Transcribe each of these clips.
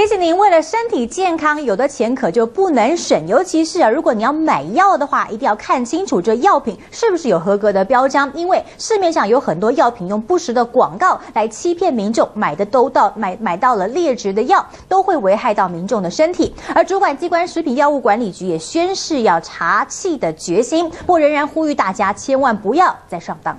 提醒您，为了身体健康，有的钱可就不能省。尤其是啊，如果你要买药的话，一定要看清楚这药品是不是有合格的标章，因为市面上有很多药品用不实的广告来欺骗民众，买的都到买买到了劣质的药，都会危害到民众的身体。而主管机关食品药物管理局也宣誓要查气的决心，不过仍然呼吁大家千万不要再上当。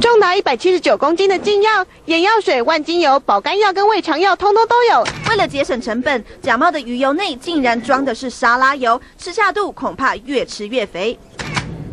重达一百七十九公斤的禁药、眼药水、万金油、保肝药跟胃肠药，通通都有。为了节省成本，假冒的鱼油内竟然装的是沙拉油，吃下肚恐怕越吃越肥。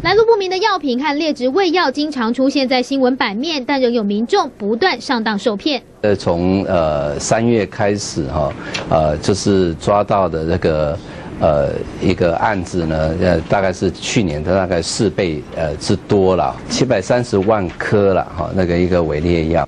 来路不明的药品和劣质胃药经常出现在新闻版面，但仍有民众不断上当受骗。呃，从呃三月开始哈，呃，就是抓到的那个。呃，一个案子呢，呃，大概是去年的大概四倍呃之多了，七百三十万颗了哈，那个一个伪劣药。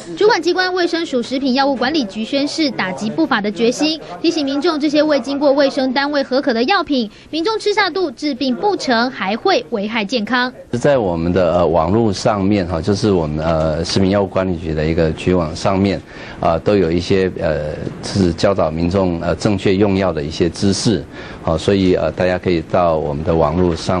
主管机关卫生署食品药物管理局宣誓打击不法的决心，提醒民众这些未经过卫生单位核可的药品，民众吃下肚治病不成，还会危害健康。在我们的呃网络上面哈，就是我们呃食品药物管理局的一个局网上面啊，都有一些呃是教导民众呃正确用药的一些知识，好，所以呃大家可以到我们的网络上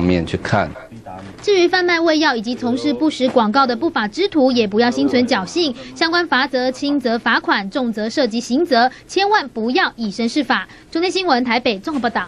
面去看。至于贩卖胃药以及从事不实广告的不法之徒，也不要心存侥幸，相关罚则轻则罚款，重则涉及刑责，千万不要以身试法。中天新闻台北综合报道。